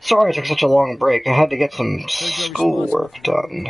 Sorry I took such a long break. I had to get some schoolwork done.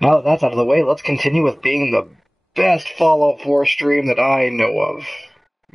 Now that that's out of the way, let's continue with being the best Fallout 4 stream that I know of.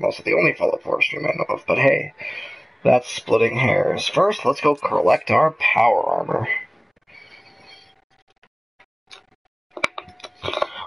Also the only Fallout 4 stream I know of, but hey, that's splitting hairs. First, let's go collect our power armor.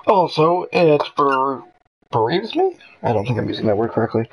Also, it ber- bereaves me? I don't think I'm using that word correctly.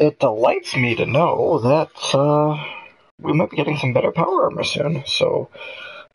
It delights me to know that uh, we might be getting some better power armor soon, so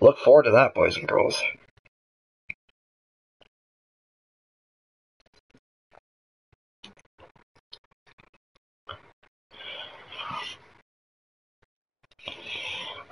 look forward to that, boys and girls.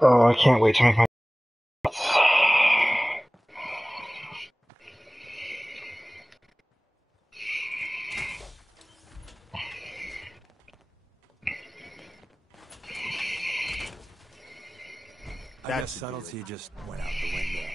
Oh, I can't wait to make my. That just went out the window.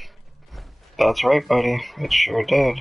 That's right, buddy. It sure did.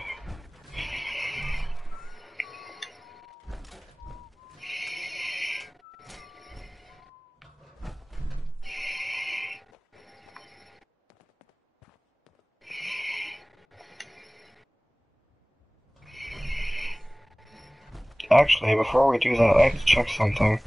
Actually, before we do that, I have to check something.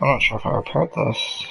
I'm not sure if I repaired this.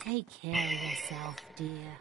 Take care of yourself, dear.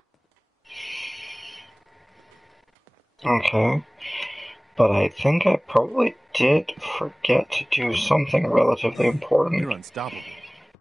Okay. But I think I probably did forget to do something relatively important. You're unstoppable.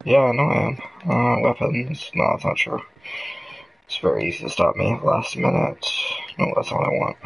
Yeah, I know I am. Uh, weapons. No, that's not true. It's very easy to stop me last minute. No, that's all I want.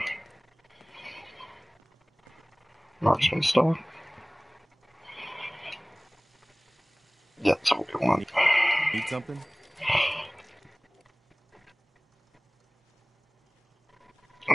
Marksman stuff. Yeah, that's what we want. Need something?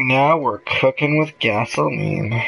Now we're cooking with gasoline.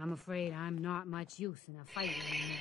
I'm afraid I'm not much use in a fight anymore.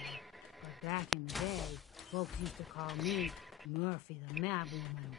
But back in the day, folks used to call me Murphy the Mad Woman.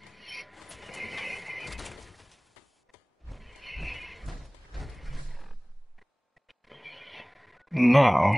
Now,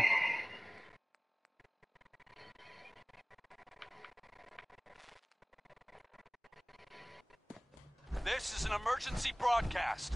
This is an emergency broadcast.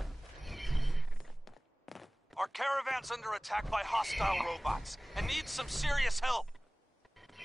Our caravan's under attack by hostile robots and needs some serious help.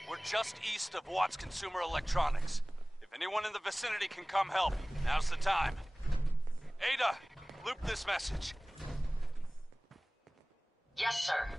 We're just east of Watts Consumer Electronics. If anyone in the vicinity can come help, now's the time. Ada, loop this message. Yes, sir.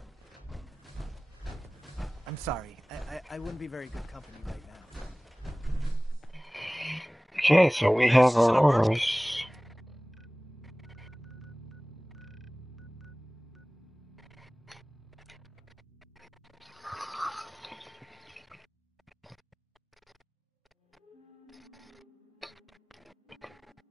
I'm sorry. I, I, I wouldn't be very good company right now. okay, so we have our orders.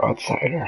Broadsider.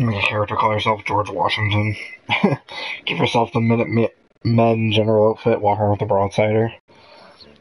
Make a character call yourself George Washington. Give yourself the Minute Men general outfit, walk around with the broadsider.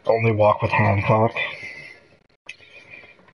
Only walk with Hancock.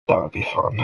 That would be fun.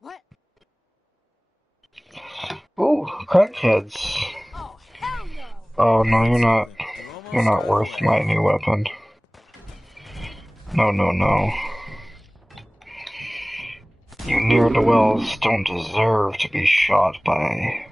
What? Ooh, crackheads. Oh, hell no! Oh no, you're not. You're not worth my new weapon. No, no, no. You near to wells don't deserve to be shot by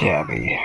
Gabby.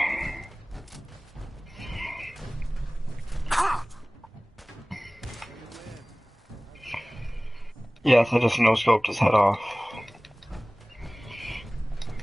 Yes, I just no scoped his head off.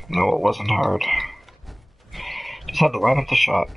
No, it wasn't hard. Just had to line up the shot.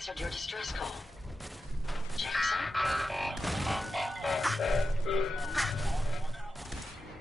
Answered your distress call. Jackson?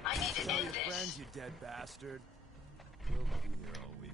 I need to Tell end your this. friends, you dead bastard. We'll be here all week.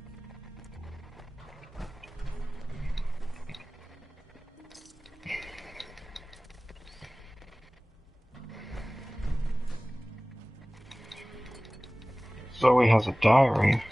Zoe has a diary.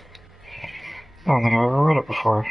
I don't think I've ever read it before.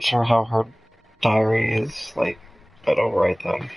Not sure how her diary is like, but alright then.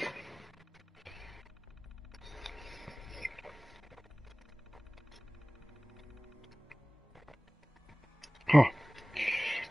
Huh.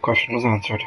Question was answered.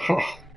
Huh.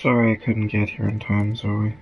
Sorry I couldn't get here in time, Zoe.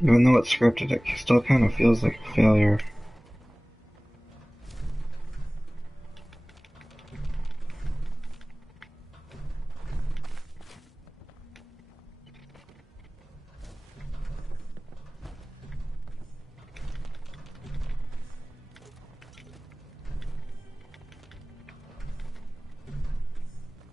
Even though it's scripted, it still kind of feels like a failure.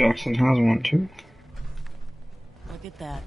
Jackson has one too. Look at that.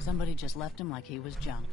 Somebody just left him like he was junk.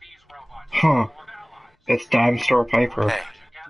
These robots Huh. are your allies. It's Dime Store Piper. Together,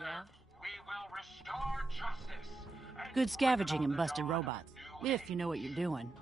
Yeah? we will restore justice. and Good scavenging bring and about the busted dawn of robots. If you know what you're doing.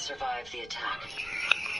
Ada. did not survive the attack.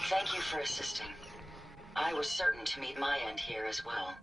Thank you for assisting. I was certain to meet my end here as well.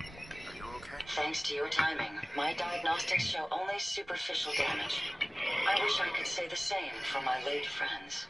Are you okay? Thanks to your timing, my diagnostics show only superficial damage. I wish I could say the same for my late friends.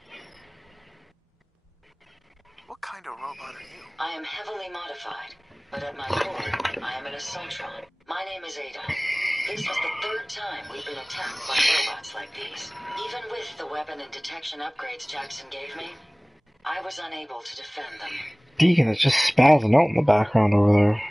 What kind of robot are you? I am heavily modified, but at my core, I am an Assaultron. My name is Ada. This was the third time we've been attacked by robots like these. Even with the weapon and detection upgrades Jackson gave me, I was unable to defend them. Deacon is just spazzing out in the background over there.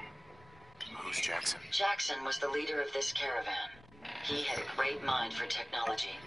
Who's Jackson? Jackson was the leader of this caravan. He had a great mind for technology.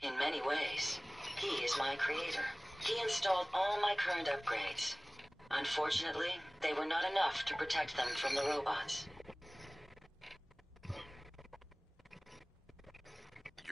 In many ways, he is my creator. He installed all my current upgrades. Unfortunately, they were not enough to protect them from the robots.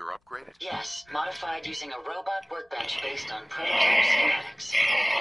You're upgraded? Yes, modified using a robot workbench based on prototype schematics.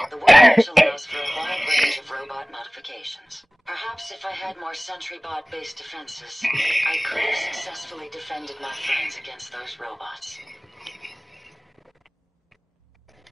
The workbench allows for a wide range of robot modifications. Perhaps if I had more sentry bot based defenses, I could have successfully defended my friends against those robots.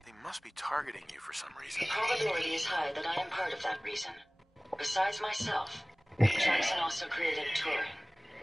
They must be targeting you for some reason. The probability is high that I am part of that reason. Besides myself, Jackson also created Turing,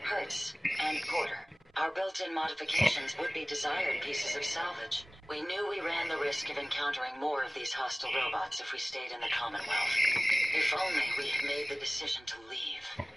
Hertz, and Porter. Our built-in modifications would be desired pieces of salvage. We knew we ran the risk of encountering more of these hostile robots if we stayed in the Commonwealth. If only we had made the decision to leave.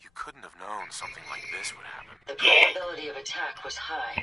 You couldn't have known something like this would happen. The probability of attack was high.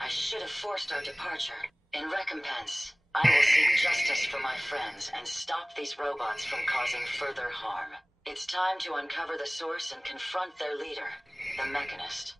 I should have forced our departure. In recompense, I will seek justice for my friends and stop these robots from causing further harm. It's time to uncover the source and confront their leader, the Mechanist.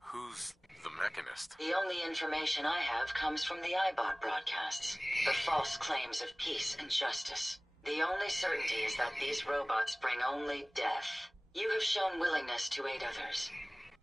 Who's the Mechanist? The only information I have comes from the iBot broadcasts. The false claims of peace and justice. The only certainty is that these robots bring only death. You have shown willingness to aid others.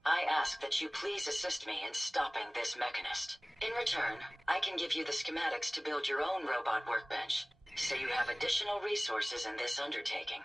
I ask that you please assist me in stopping this mechanist. In return, I can give you the schematics to build your own robot workbench, so you have additional resources in this undertaking.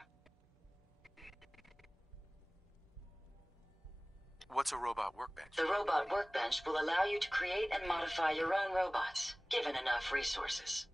What's a robot workbench? The robot workbench will allow you to create and modify your own robots, given enough resources.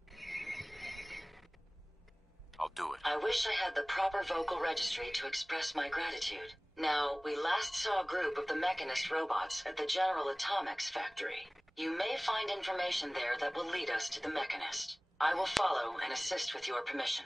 I'll do it. I wish I had the proper vocal registry to express my gratitude. Now, we last saw a group of the Mechanist robots at the General Atomics factory. You may find information there that will lead us to the Mechanist. I will follow and assist with your permission.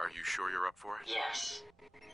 Are you sure you're up for it? Yes.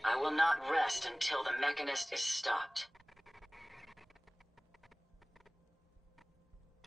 I will not rest until the Mechanist is stopped.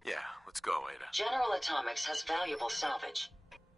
Yeah, let's go, Ada. General Atomics has valuable salvage.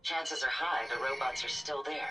Chances are high the robots are still there.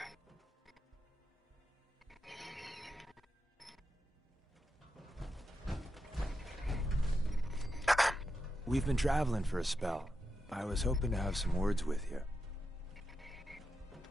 We've been traveling for a spell. I was hoping to have some words with you.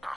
Um,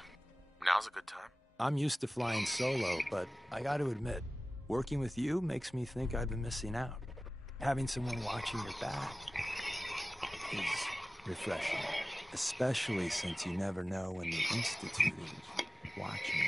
now's a good time. I'm used to flying solo, but I got to admit, working with you makes me think I've been missing out. Having someone watching your back is refreshing, especially since you never know when the Institute is watching.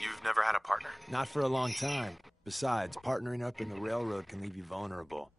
You've never had a partner? Not for a long time. Besides, partnering up in the railroad can leave you vulnerable.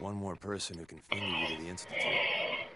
One more person who can finger you to the Institute.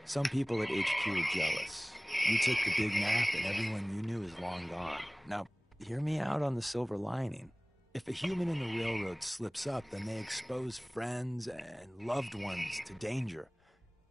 Some people at HQ are jealous. You took the big nap and everyone you knew is long gone. Now, hear me out on the silver lining. If a human in the railroad slips up, then they expose friends and loved ones to danger.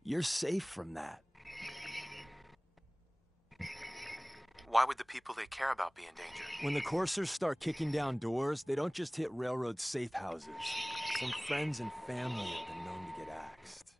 You're safe from that. Why would the people they care about be in danger? When the coursers start kicking down doors, they don't just hit railroad safe houses. Some friends and family have been known to get axed.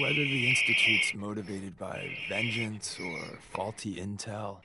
Whether the Institute's motivated by vengeance or faulty intel,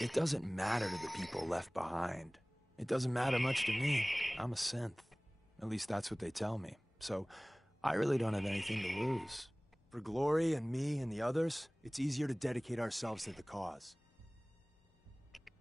it doesn't matter to the people left behind. It doesn't matter much to me. I'm a synth. At least that's what they tell me. So I really don't have anything to lose. For Glory and me and the others, it's easier to dedicate ourselves to the cause.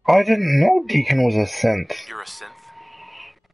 I didn't know Deacon was a synth. You're a synth?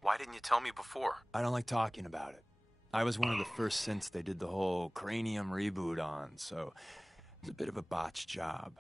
Why didn't you tell me before? I don't like talking about it. I was one of the first synths they did the whole cranium reboot on, so it's a bit of a botched job.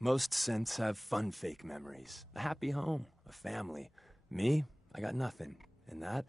Most synths have fun fake memories, a happy home, a family. Me, I got nothing. And that,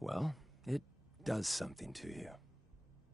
well, it does something to you.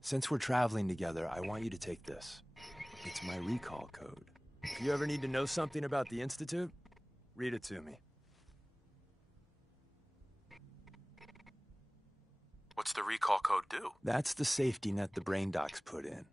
Since we're traveling together, I want you to take this. It's my recall code. If you ever need to know something about the Institute, read it to me. What's the recall code do? That's the safety net the brain docs put in.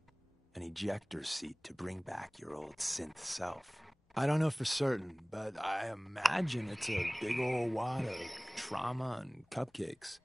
An ejector seat to bring back your old synth self. I don't know for certain, but I imagine it's a big old wad of trauma and cupcakes.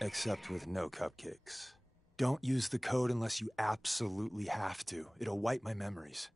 Except with no cupcakes. Don't use the code unless you absolutely have to. It'll wipe my memories.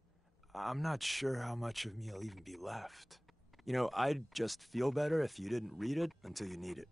I'm not sure how much of me will even be left. You know, I'd just feel better if you didn't read it until you need it.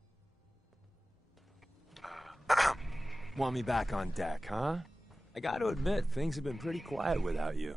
Want me back on deck, huh? I gotta admit, things have been pretty quiet without you.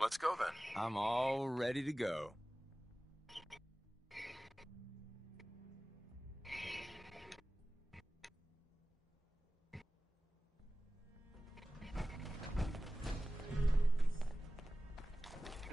Let's go then. I'm all ready to go.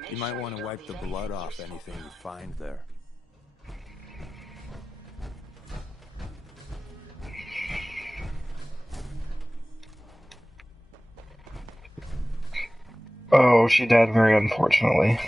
You might want to wipe the blood off anything you find there. Oh, she died very unfortunately.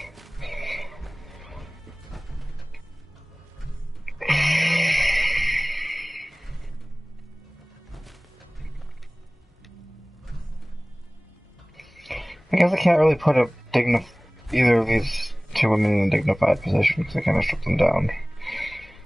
I guess I can't really put a dignif- either of these two women in a dignified position because I kind of stripped them down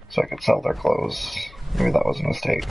so I could sell their clothes. Maybe that was a mistake.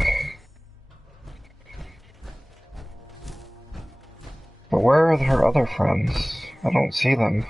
But where are her other friends? I don't see them.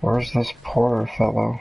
Where's this poor fellow?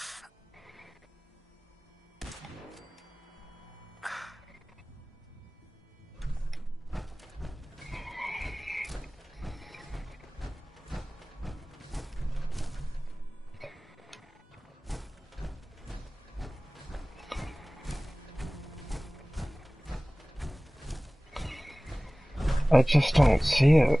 I just don't see it.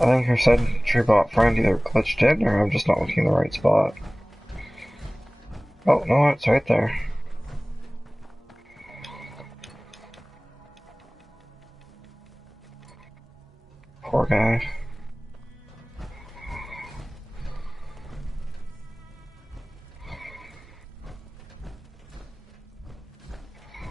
I think her sentry bot friend either glitched in or I'm just not looking in the right spot. Oh, no, it's right there.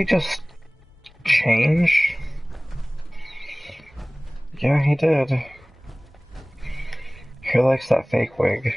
Literally just change? Yeah, he did. He likes that fake wig.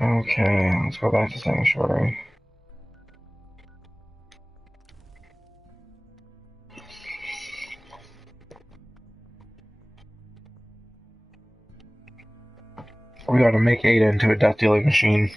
Okay, let's go back to Sanctuary. We gotta make Ada into a death dealing machine.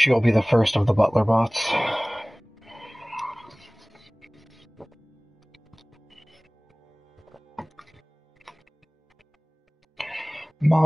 She'll be the first of the butler bots.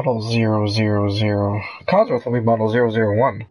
Model 000. Codsworth will be model 001.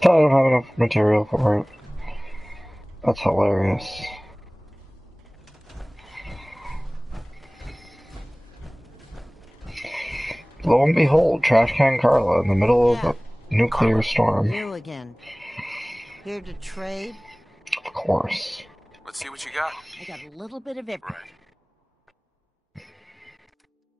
I don't have enough material for it. That's hilarious. Lo and behold, Trash Can Carla in the middle of a nuclear storm. You again. Here to trade? Of course. Let's see what you got. I got a little bit of everything.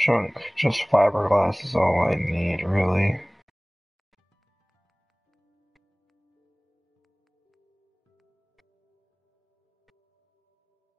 Junk, just fiberglass is all I need, really.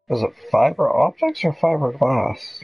Is it fiber optics or fiberglass?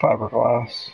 Fiberglass.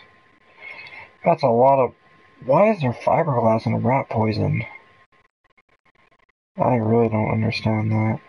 That's a lot of. Why is there fiberglass in a rat poison? I really don't understand that.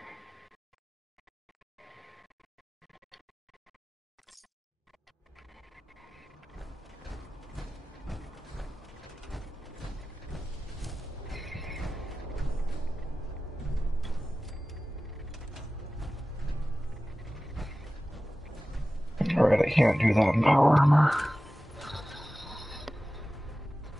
Can't do that in power armor.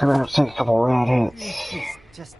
Gonna have to take a couple rad hits. Just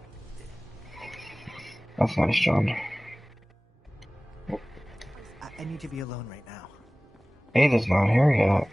That's nice, John. I, I need to be alone right now. Ada's not here yet.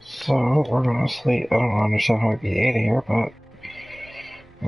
So, we're gonna sleep. I don't understand how it'd be Ada here, but.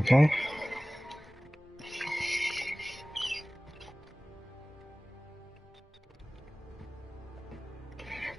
Okay.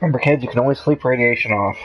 Remember, kids, you can always sleep radiation off.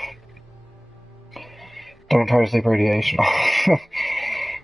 Don't try to sleep radiation off.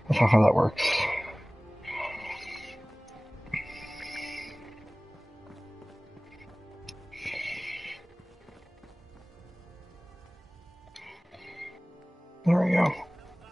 That's not how that works. There we go.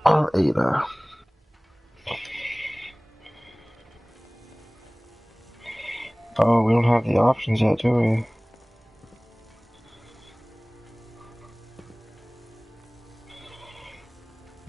R Ada. Uh. Oh, we don't have the options yet, do we?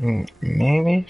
Mm, maybe?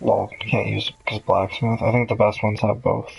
Lol, can't use because blacksmith. I think the best ones have both.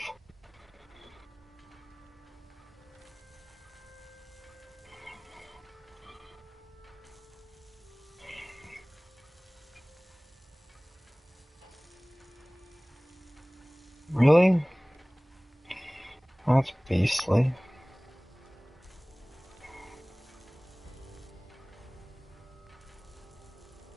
That's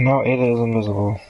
Now Ada is invisible.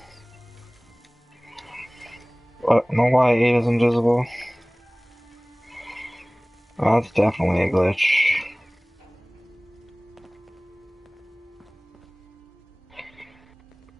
Don't know why Ada is invisible. Oh, that's definitely a glitch.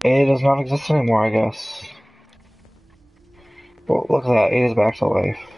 Ada does not exist anymore, I guess. Well, look at that. Ada's back to life.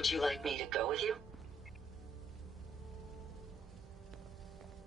Would you like me to go with you?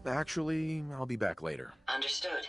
Actually, I'll be back later. Understood.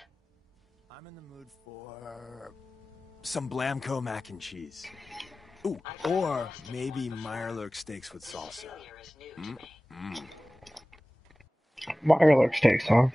I'm in the mood for some Blamco mac and cheese. Ooh, or maybe Mirelurk steaks with salsa. Mm, mm. Mirelurk steaks, huh?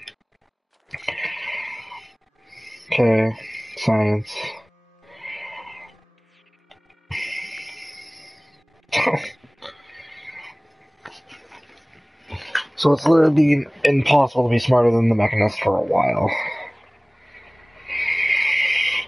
Okay, science. So it's literally impossible to be smarter than the Mechanist for a while.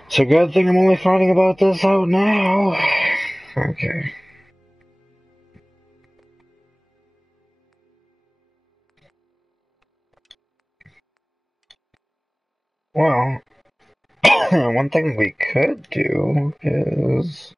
It's a good thing I'm only finding about this out now. Okay. Well, one thing we could do is.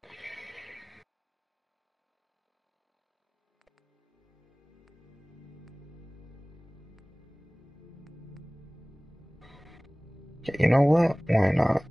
You know what? Why not?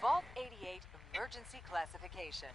Vault 88 emergency classification.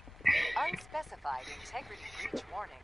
Unspecified integrity breach warning.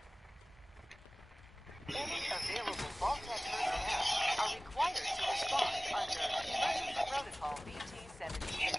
Any available Vault-Tec personnel are required to respond under Emergency Protocol BT-76.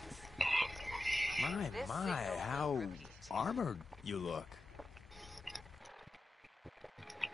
My, This my, how repeat. armored you look.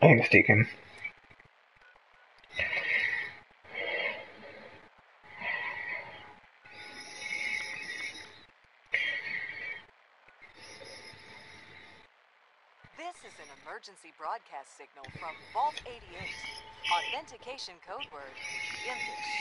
Thanks, Deacon. This is an emergency broadcast signal from Vault 88. Authentication code word, impish.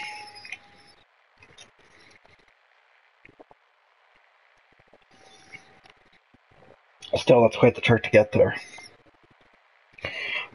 Still, let's wait the turret to get there.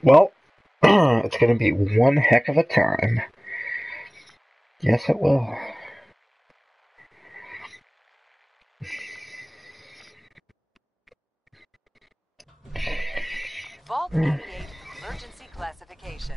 Well, it's gonna be one heck of a time. Yes, it will. Vault hmm. 88 emergency classification.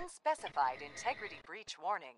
Unspecified integrity breach warning.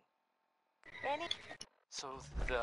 Any So the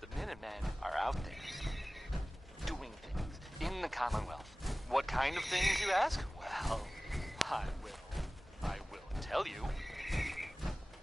the Minutemen are out there doing things in the Commonwealth. What kind of things, you ask? Well, I will. I will tell you.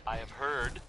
I have heard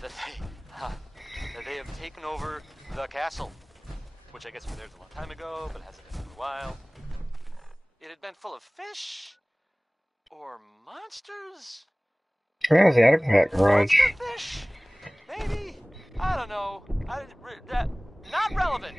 that they that they have taken over the castle, which I guess was theirs a long time ago, but hasn't been for a while. It had been full of fish or monsters. Where's the Autocrat garage? Monster fish? Maybe? I don't know. I, that, not relevant.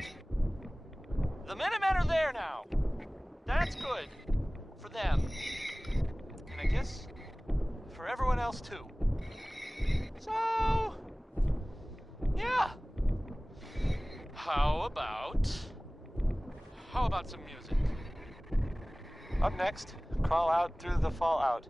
The Minutemen are there now. That's good. For them. And I guess for everyone else too. So, yeah. How about. How about some music? Up next, crawl out through the fallout.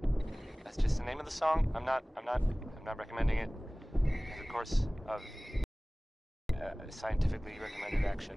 That's just the name of the song. I'm not. I'm not. I'm not recommending it as a course of uh, scientifically recommended action.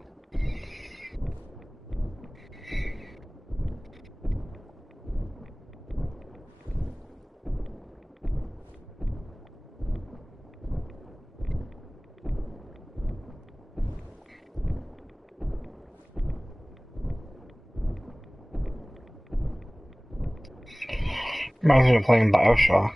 Reminds me of playing Bioshock.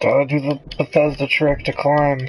Gotta do the Bethesda trick to climb.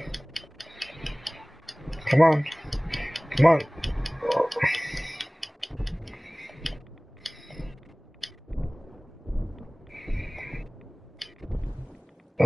Come on. Come on.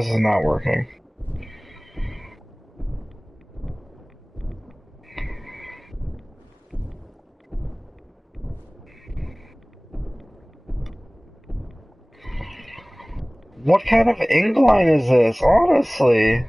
This is not working. What kind of incline is this, honestly?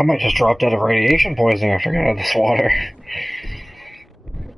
I might just drop dead of radiation poisoning after getting out of this water.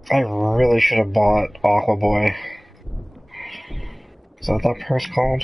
I really should have bought Aquaboy. Is that that purse called?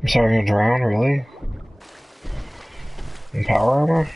I'm sorry, gonna drown, really? In power armor?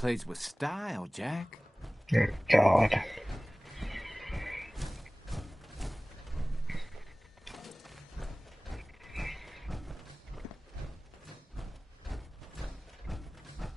You wear with style, Jack. Good God.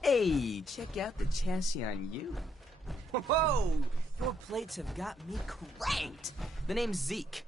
Hey, check out the chassis on you. Whoa, your plates have got me cranked. The name's Zeke.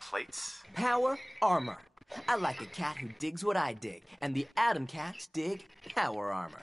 Plates? Power armor. I like a cat who digs what I dig, and the Atom Cats dig power armor.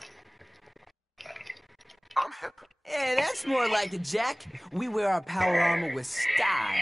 I'm hip. Hey, that's more like it, Jack. We wear our power armor with style.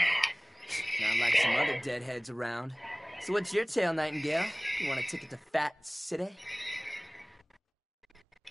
Not like some other deadheads around. So what's your tale, Nightingale? You want a ticket to Fat City?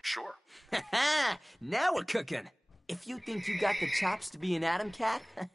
Sure. now we're cooking. If you think you got the chops to be an Atom Cat,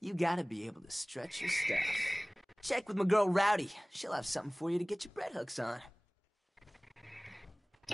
you gotta be able to stretch your stuff. Check with my girl Rowdy. She'll have something for you to get your bread hooks on.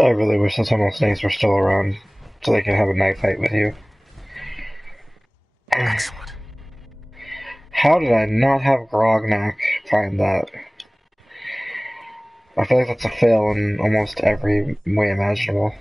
I really wish that some the Tunnel Snakes were still around so they could have a night fight with you. Excellent. How did I not have Grognak find that? I feel like that's a fail in almost every way imaginable.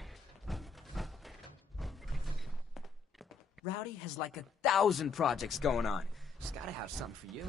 Rowdy has like a thousand projects going on. She's gotta have something for you.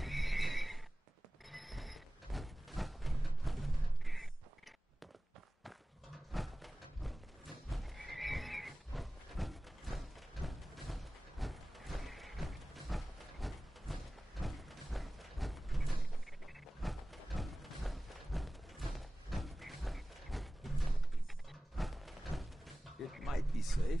It might be safe.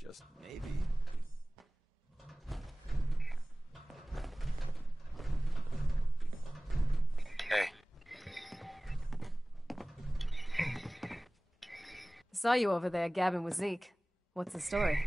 Just maybe. Hey. Saw you over there gabbing with Zeke. What's the story?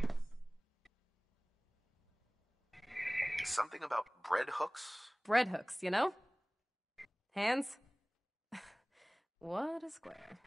Something about bread hooks? Bread hooks, you know? Hands? what a square.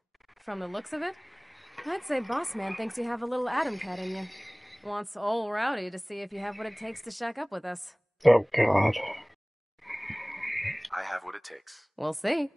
From the looks of it, I'd say Boss Man thinks you have a little Atom Cat in you. Wants old Rowdy to see if you have what it takes to shack up with us. Oh god. I have what it takes. We'll see.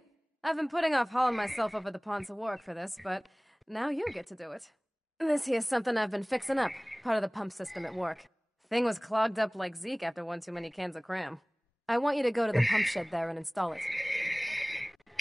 I've been putting off hauling myself over the ponds of work for this, but now you get to do it. This here's something I've been fixing up, part of the pump system at work. Thing was clogged up like Zeke after one too many cans of cram. I want you to go to the pump shed there and install it.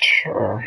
Sure.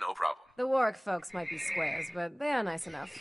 No problem. The Warwick folks might be squares, but they are nice enough.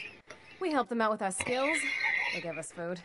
We help them out with our skills. They give us food.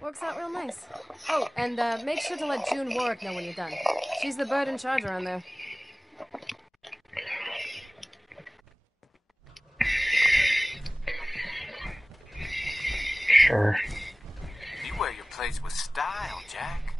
Works out real nice. Oh, and uh, make sure to let June Warwick know when you're done. She's the bird in charge around there. Sure. You wear your plates with style, Jack.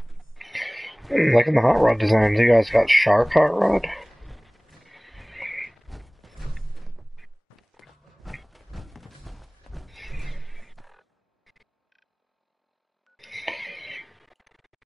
Like in the hot rod designs, you guys got shark hot rod?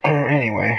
Uh, anyway.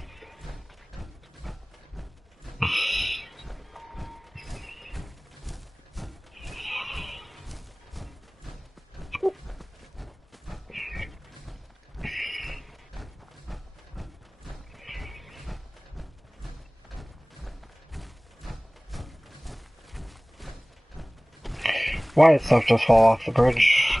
Why did stuff just fall off the bridge?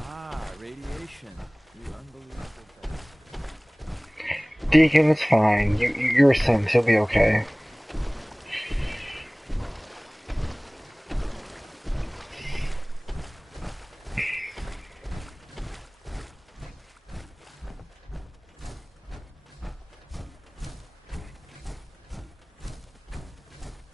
Ah, radiation. You unbelievable. Deacon, it's fine. You, you're a Sims. You'll be okay.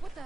What the?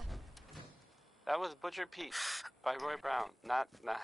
That was Butcher Pete by Roy Brown. Not not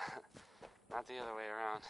not the other way around.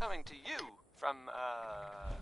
Coming to you from uh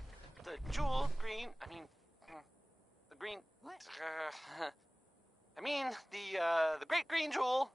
the jewel green. I mean, hmm, the green. What? Uh, I mean the uh the great green jewel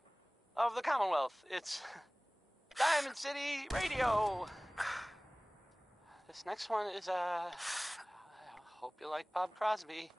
of the Commonwealth. It's Diamond City Radio. This next one is, uh. I hope you like Bob Crosby.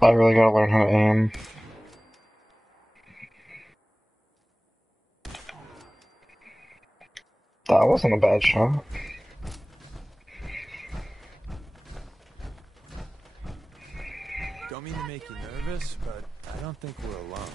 I really gotta learn how to aim. That wasn't a bad shot. Don't mean to make you nervous, but I don't think we're alone.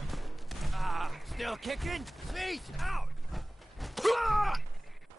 Ah, still kicking? Sneeze out!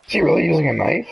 Is he really using a knife?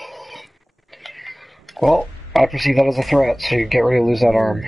Well, I perceive that as a threat, so you get ready to lose that arm.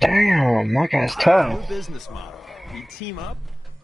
Damn, that guy's tough. New tough. business model. We team up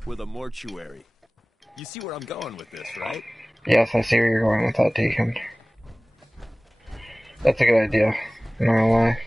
with a mortuary. You see where I'm going with this, right? Yes, I see where you're going with that, Deacon. That's a good idea. I'm not gonna lie.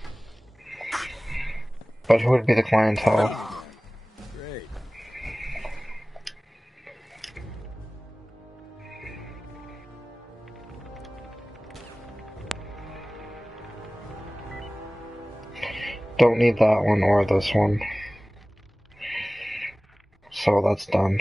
But who would be the clientele? Oh, great. Don't need that one or this one. So that's done.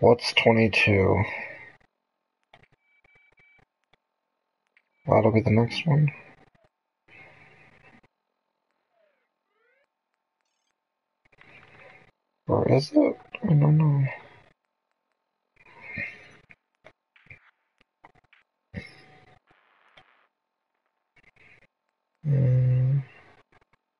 What's 22? That'll be the next one. Or is it? I don't know.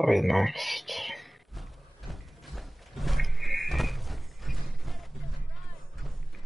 Be next.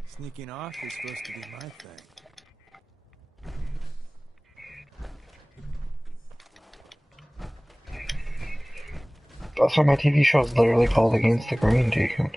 Sneaking off is supposed to be my thing. That's why my TV show is literally called Against the Green, Deacon.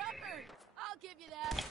Shepard! I'll give you that.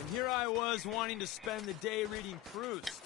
And here I was wanting to spend the day reading Proust,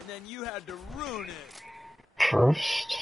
and then you had to ruin it. Proust?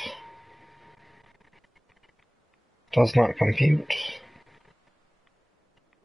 Does not compute.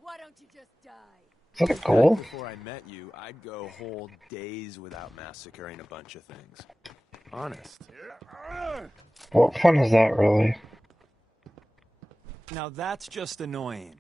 Why don't you just die? Is that a goal? Before I met you, I'd go whole days without massacring a bunch of things. Honest. What fun is that, really? Now that's just annoying.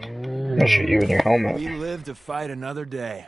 Mm. I shoot you in your helmet. We live to fight another day.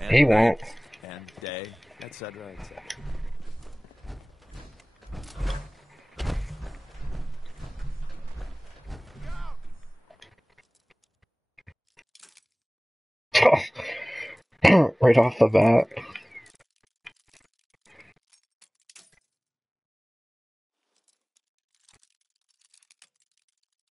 And He won't. And day, etc., etc. right off the bat.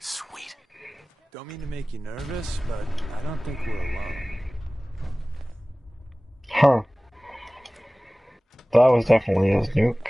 Sweet. Don't mean to make you nervous, but I don't think we're alone. Huh. That was definitely his nuke.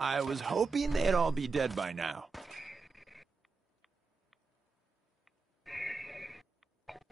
I was hoping they'd all be dead by now.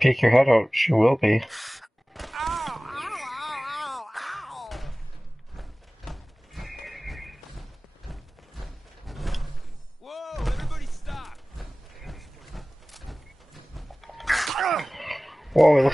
Peek your head out, she will be.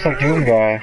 Looks like Doom Guy.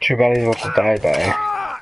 Too bad he's about to die die.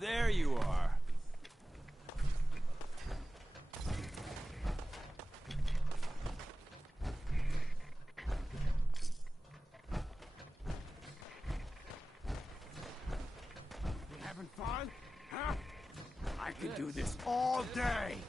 There you are. You having fun? Huh? I can do this all day.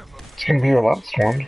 Of a... It's gonna be your last one.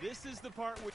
This is the part where...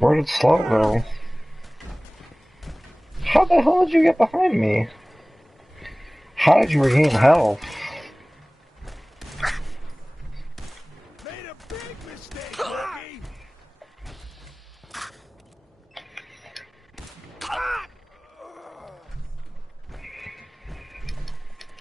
Where did Slow go? The hell did you get behind me? How did you regain health? Made a big mistake, rookie!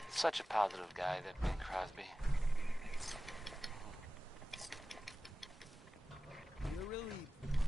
Such a positive guy, that Bing Crosby. You're really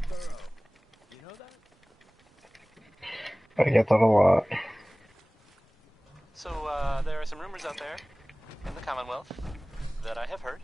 thorough. You know that? I get that a lot. So, uh, there are some rumors out there in the Commonwealth that I have heard.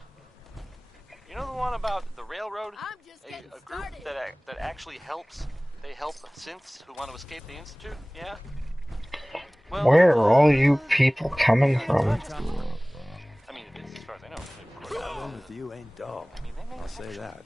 You know the one about the railroad? I'm just a, getting a group started. that ac- that actually helps. They help synths who want to escape the institute. Yeah. Well, Where are all you people coming from? I mean, it is, as far as I know. Traveling with you ain't dull. I'll say that.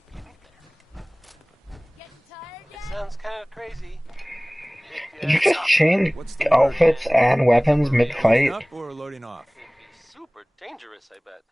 It sounds kind of crazy. Did you just change outfits and weapons mid-fight? Or loading off? Super dangerous, I bet.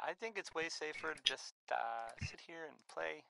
I think it's way safer to just uh, sit here and play,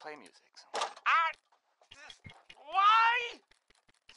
play music. Ah! Why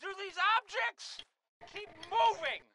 do these objects keep moving?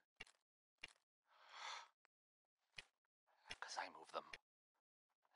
Because I move them.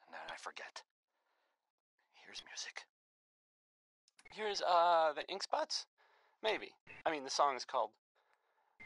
And then I forget. Here's music. Here's uh the ink spots? Maybe. I mean the song is called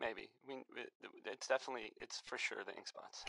Maybe. We it, it's definitely it's for sure the ink spots.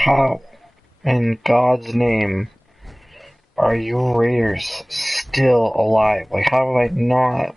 How, in God's name, are you Raiders still alive? Like, how have I not?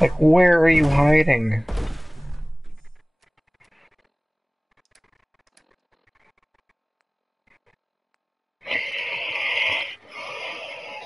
Like, where are you hiding?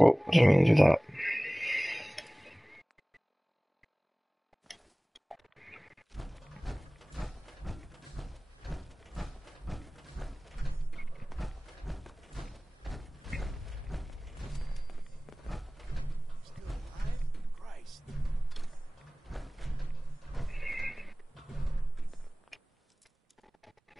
Oh, didn't mean to do that.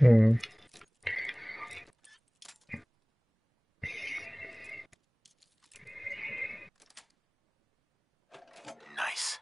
Hmm. Nice.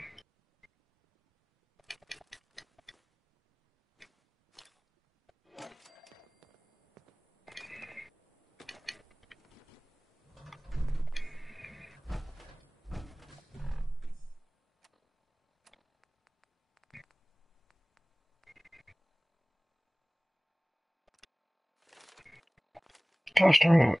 Gosh darn it.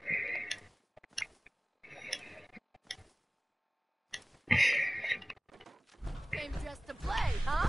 Came just to play, huh?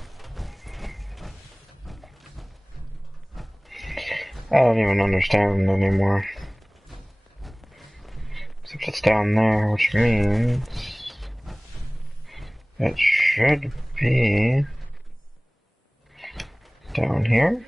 I don't even understand anymore. Except it's down there, which means it should be down here.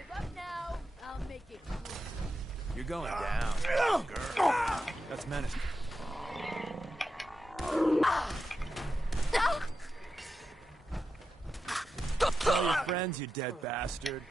Friends, dead bastard.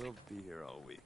We'll be here all week.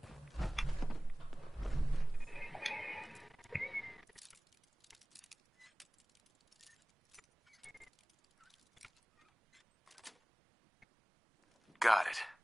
Got it.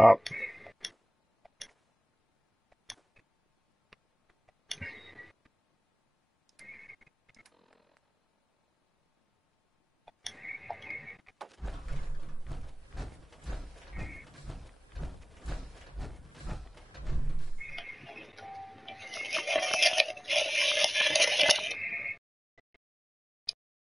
Stop.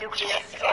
Nuclear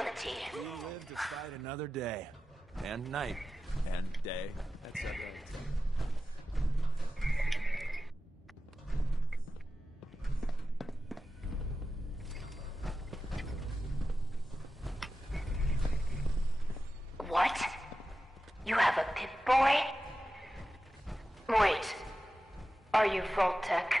Are you Vault-Tec?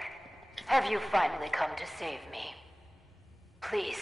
Have you finally come to save me? Please.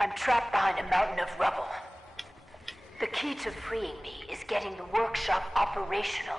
I'm trapped behind a mountain of rubble. The key to freeing me is getting the workshop operational.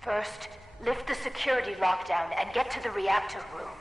First, lift the security lockdown and get to the reactor room.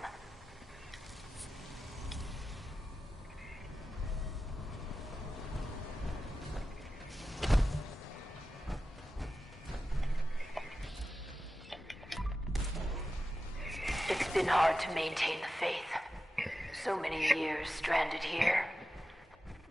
Maintain the faith. So many years stranded here.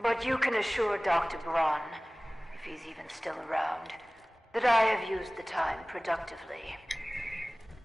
But you can assure Dr. Braun, if he's even still around, that I have used the time productively.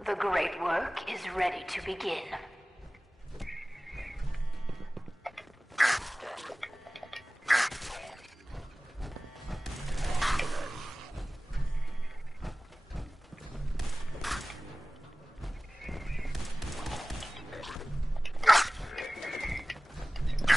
The great work is ready to begin.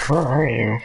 Where are you?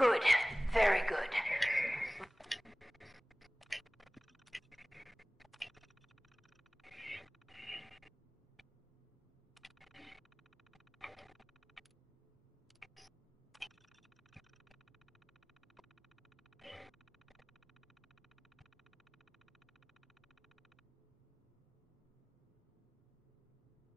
Good. Very good.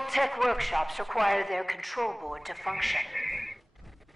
Vault-Tec workshops require their control board to function.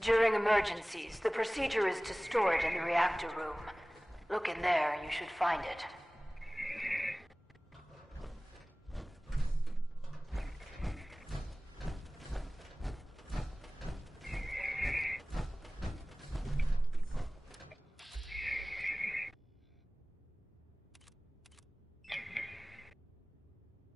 During emergencies, the procedure is to store it in the reactor room. Look in there you should find it.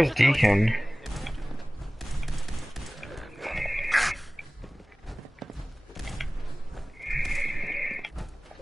Where's Deacon?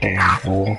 Damn fool.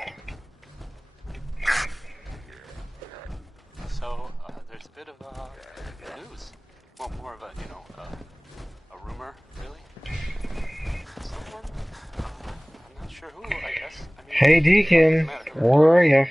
So, uh, there's a bit of uh, news. Well, more of a, you know, uh, a rumor, really. Someone, uh, I'm not sure who, I guess. I mean, Hey Deacon, where are you?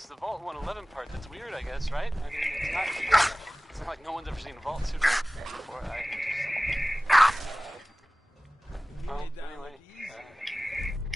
It's the Vault 111 part that's weird, I guess, right? I mean, it's not, it's not like no one's ever seen a Vault suit before. I just... Well, anyway,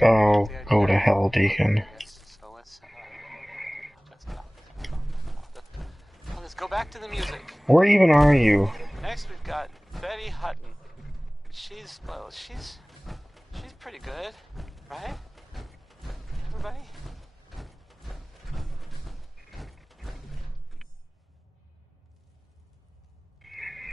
uh, Oh, go to hell, Deacon. so let's, uh, let's, well, let's go back to the music. Where even are you? Next, we've got Betty Hutton. She's, well, she's, she's pretty good, right?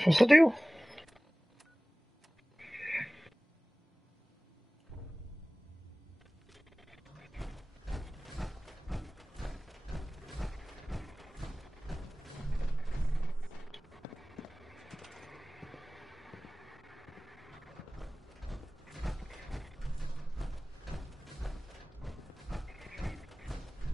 What am I supposed to do?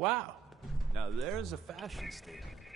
Wow. There's a fashion statement.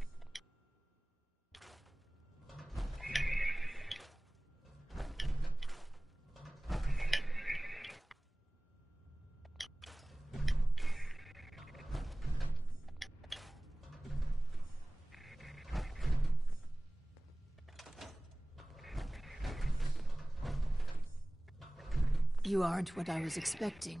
You aren't what I was expecting.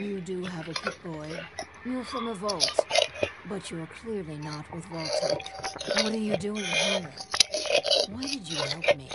You do have a Pip-Boy. You're from a vault. But you're clearly not with Vault-Tec. What are you doing here? Why did you help me?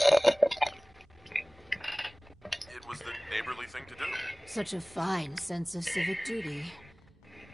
It was the neighborly thing to do. Such a fine sense of civic duty.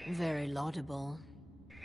Very laudable.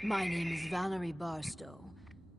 My name is Valerie Barstow,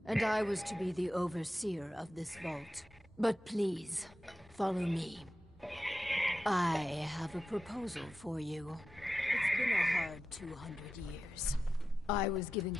and I was to be the overseer of this vault. But please, follow me. I have a proposal for you. It's been a hard 200 years. I was given...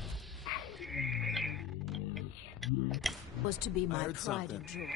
was to be my pride something. and joy.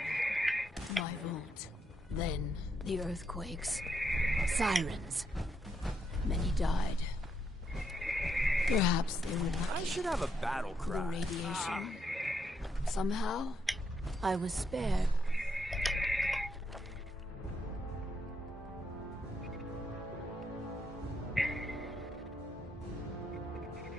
My vault. Then the earthquakes. Sirens. Many died. Perhaps they were lucky. I should have a battle cry. The radiation. Somehow, I was spared.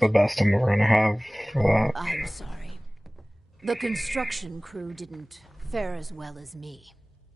The best I'm ever gonna have for that. I'm sorry. The construction crew didn't fare as well as me.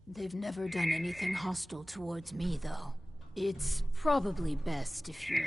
They've never done anything hostile towards me, though. It's probably best if you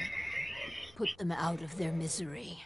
put them out of their misery.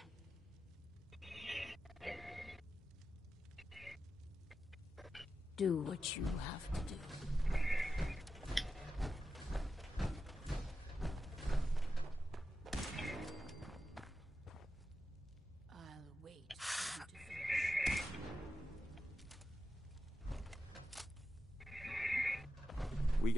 Do what you have to do.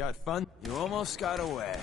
Got fun. You almost got away.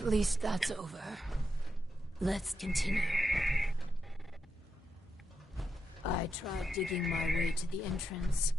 At least that's over. Let's continue. I tried digging my way to the entrance.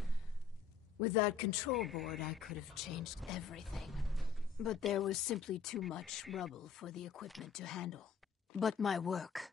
With that control board, I could have changed everything. But there was simply too much rubble for the equipment to handle. But my work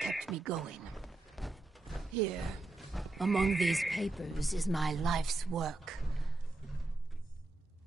kept me going. Here, among these papers, is my life's work.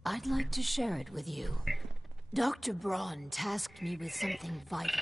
I'd like to share it with you. Dr. Braun tasked me with something vital.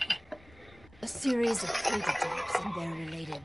A series of prototypes and their related,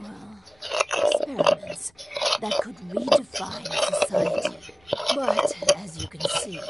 well, experiments that could redefine society. But, as you can see,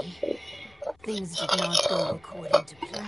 things did not go according to plan.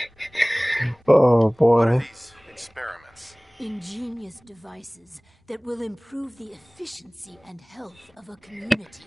Oh boy. What are these Experiments. Ingenious devices that will improve the efficiency and health of a community.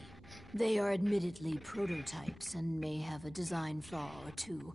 They are admittedly prototypes and may have a design flaw or two,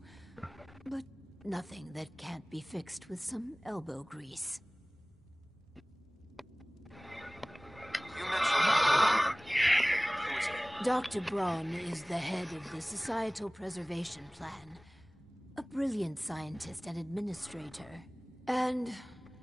but nothing that can't be fixed with some elbow grease. Dr. Braun is the head of the Societal Preservation Plan. A brilliant scientist and administrator. And,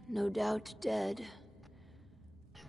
no doubt, dead.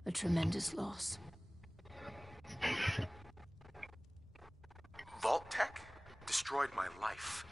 A tremendous loss. Vault-Tec destroyed my life.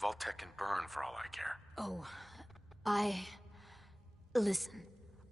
Vault-Tec can burn for all I care. Oh, I. Listen,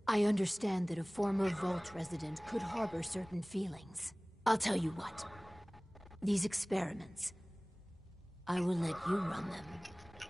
I understand that a former Vault resident could harbor certain feelings. I'll tell you what. These experiments, I will let you run them.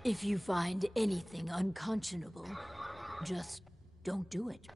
If you find anything unconscionable, just don't do it.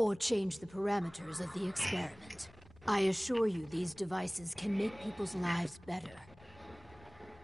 Or change the parameters of the experiment. I assure you these devices can make people's lives better.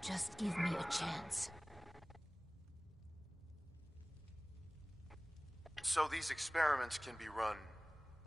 Just give me a chance. So these experiments can be run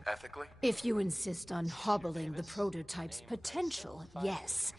ethically? If you insist on hobbling the prototype's potential, yes.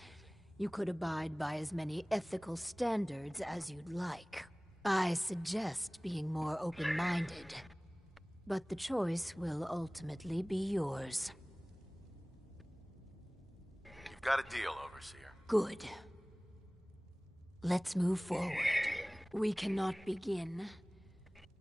You could abide by as many ethical standards as you'd like. I suggest being more open-minded. But the choice will ultimately be yours. You've got a deal, Overseer. Good. Let's move forward. We cannot begin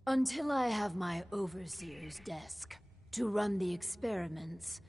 until I have my Overseer's desk. To run the experiments,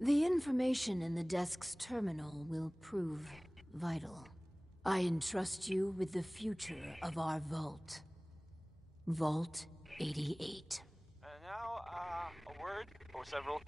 the information in the desk's terminal will prove vital. I entrust you with the future of our vault. Vault 88. A word, or several,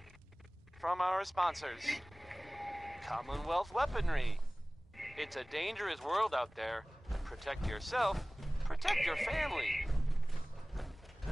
from our sponsors. Commonwealth Weaponry. It's a dangerous world out there. Protect yourself, protect your family.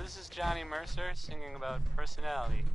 This is Johnny Mercer singing about personality.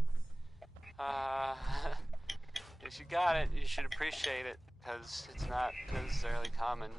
Uh, if you got it, you should appreciate it, because it's not necessarily common.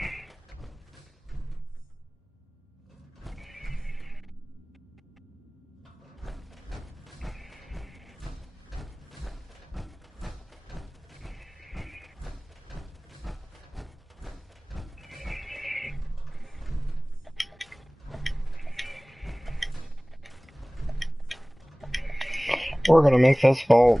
We're gonna make this vault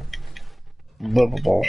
livable.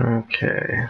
Okay.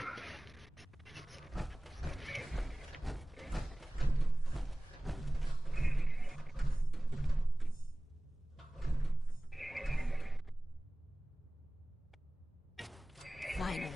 Finally,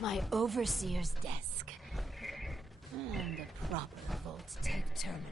my overseer's desk. And a proper Vault-Tec terminal.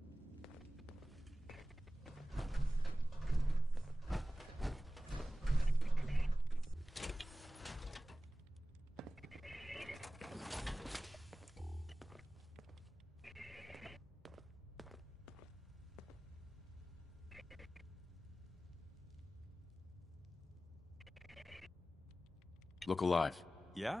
Look alive. Yeah?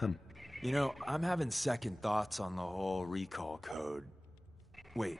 Um, you know, I'm having second thoughts on the whole recall code. Wait,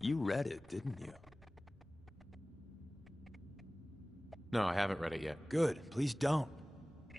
you read it, didn't you? No, I haven't read it yet. Good, please don't.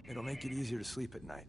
It'll make it easier to sleep at night.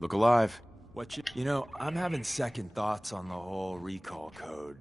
Look alive. What you... You know, I'm having second thoughts on the whole recall code.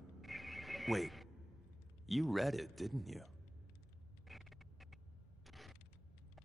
Wait, you read it, didn't you?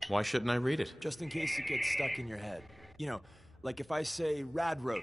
Why shouldn't I read it? Just in case it gets stuck in your head. You know, like if I say radroach.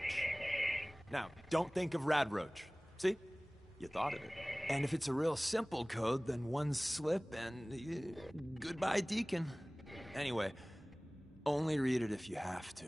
Now, don't think of radroach. See? You thought of it. And if it's a real simple code, then one slip and uh, goodbye, Deacon. Anyway, only read it if you have to.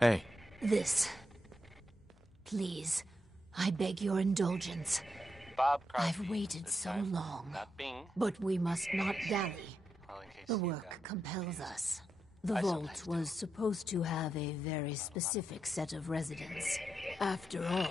Hey. This. Please, I beg your indulgence. Bob I've waited so long. Bing. But we must not dally. Well, The you work compels us. The I vault was supposed to have a very specific set of residents. After all,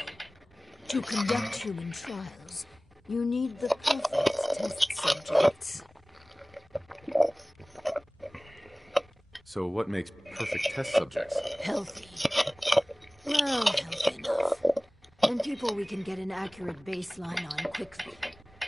to conduct human trials, you need the perfect test subjects. So what makes perfect test subjects? Healthy. Well, healthy enough. And people we can get an accurate baseline on quickly.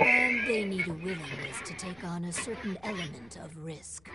And they need a willingness to take on a certain element of risk.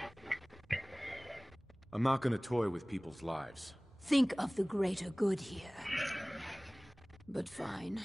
I'm not gonna toy with people's lives. Think of the greater good here. But fine.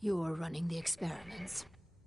You're running the experiments.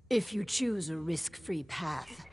If you choose a risk free path,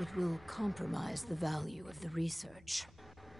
it will compromise the value of the research.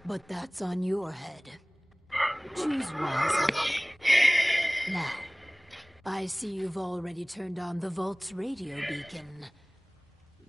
But that's on your head. Choose wisely. Now, I see you've already turned on the Vault's radio beacon.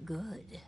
Good.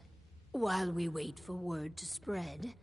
While we wait for word to spread,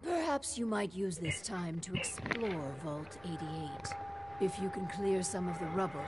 perhaps you might use this time to explore Vault 88. If you can clear some of the rubble,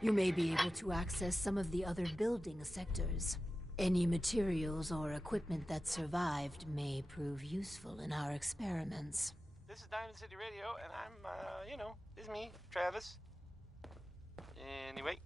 you may be able to access some of the other building sectors. Any materials or equipment that survived may prove useful in our experiments. This is Diamond City Radio, and I'm, uh, you know, it's me, Travis. Anyway,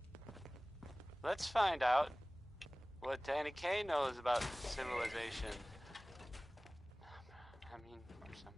let's find out what Danny Kaye knows about civilization. I mean, or something.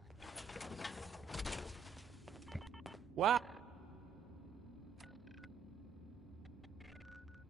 Wow.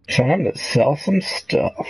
Time to sell some stuff.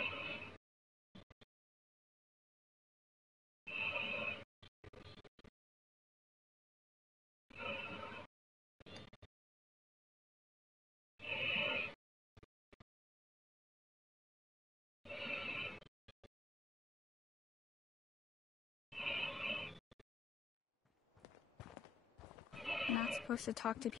Supposed to talk to people.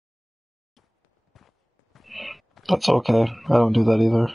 That's okay. I don't do that either.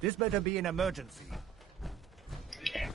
This better be an emergency.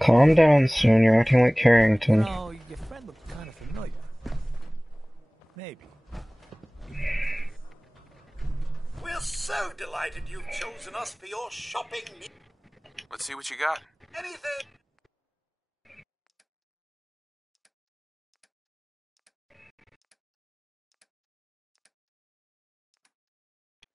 Calm down soon, you're acting like Carrington. No, your friend looks kind of familiar. Maybe. We're so delighted you've chosen us for your shopping. Let's see what you got. Anything.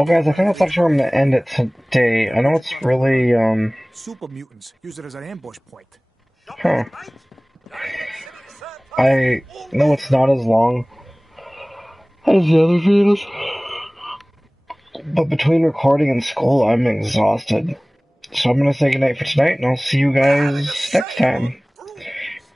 Well, guys, I think that's actually where I'm gonna end it today. I know it's really, um, Super mutants use it as an ambush point. huh. I know it's not as long as the other videos, but between recording and school, I'm exhausted. So I'm gonna say goodnight for tonight, and I'll see you guys next time.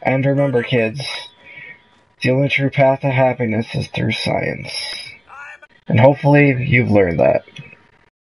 And remember, kids, the only true path to happiness is through science. And hopefully you've learned that.